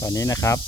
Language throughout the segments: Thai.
ตอนนี้นะครับ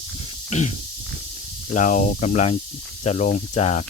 เรากำลังจะลงจาก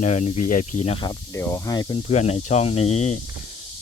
เนิน VIP นะครับ เดี๋ยวให้เพื่อนๆในช่องนี้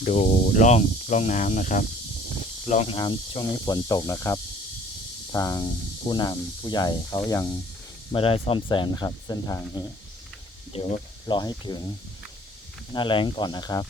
ดูล่องล่องน้ำนะครับล่องน้ำช่วงนี้ฝนตกนะครับ ทางผู้นำผู้ใหญ่เขายังไม่ได้ซ่อมแซมนะครับ เส้นทางนี้ เดี๋ยวรอให้ถึงหน้าแรงก่อนนะครับ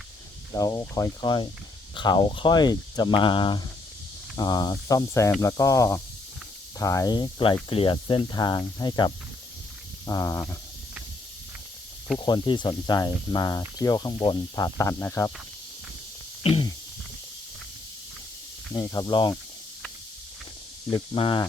แล้วค่อยๆเขาค่อยจะมาาซ่อมแซมแล้วก็ ถ่ายไกลเกลี่ยเส้นทางให้กับผู้คนที่สนใจมาเที่ยวข้างบนผ่าตัดนะครับ นี่ครับล่อง ลึกมาก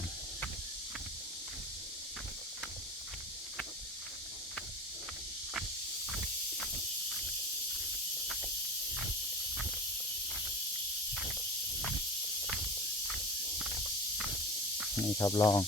นี่ครับลอง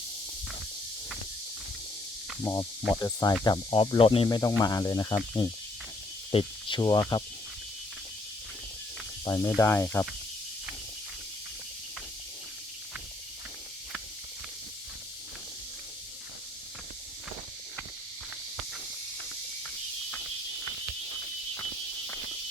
มอมอเตอร์ไซค์กับออฟรถนี่ไม่ต้องมาเลยนะครับ นี่ ติดชัวครับ ไปไม่ได้ครับ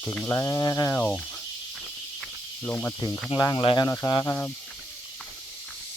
ถึงแล้ว ลงมาถึงข้างล่างแล้วนะครับ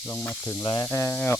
ลงมาถึงแล้ว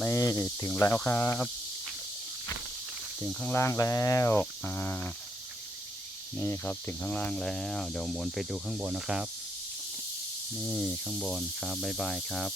นี่ถึงแล้วครับ ถึงข้างล่างแล้ว อ่า นี่ครับถึงข้างล่างแล้ว เดี๋ยวหมุนไปดูข้างบนนะครับ นี่ข้างบนครับ บ๊ายบายครับ